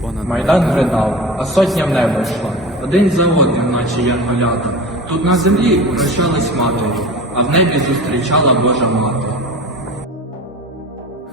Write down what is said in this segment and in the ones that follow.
Понад Майдан ридав, а сотня в небо йшла. Один за одним, наче янголята. Тут на землі прощались матері, а в небі зустрічала Божа мати.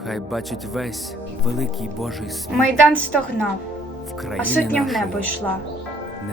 Хай бачить весь великий Божий світ Майдан стогнав, в а сотня в небо йшла.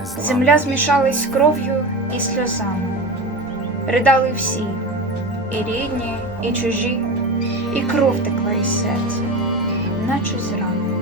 Земля змішалась з кров'ю і сльозами. Ридали всі, і рідні, і чужі, і кров текла із серця, наче з рани.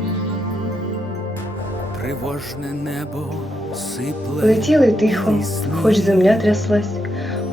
Тривожне небо сипле. Летіли тихо, хоч земля тряслась,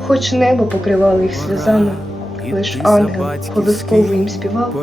хоч небо покривало їх сльозами, лиш ангел колисково їм співав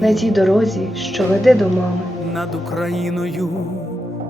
на тій дорозі, що веде до мами. над Україною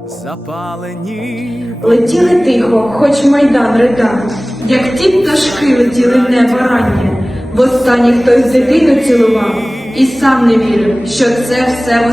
запалені Летіли тихо, хоч майдан ридав, як ті пташки летіли небо раннє. Востаннє хтось дитину цілував і сам не вірив, що це все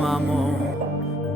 мамо,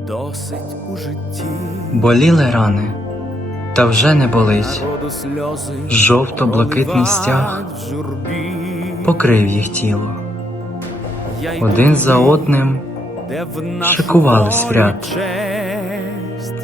досить у житті. Боліли рани, та вже не болить. Жовто-блакитний стяг покрив їх тіло. Один за одним шикувались в ряд.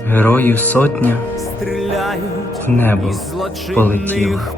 героїв сотня Стріляють в небо полетіло. злочинних.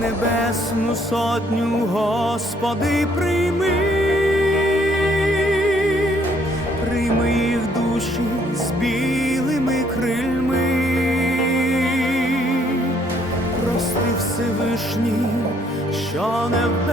Небесну сотню, Господи, прийми з білими крильми. Прости Всевишній, що не в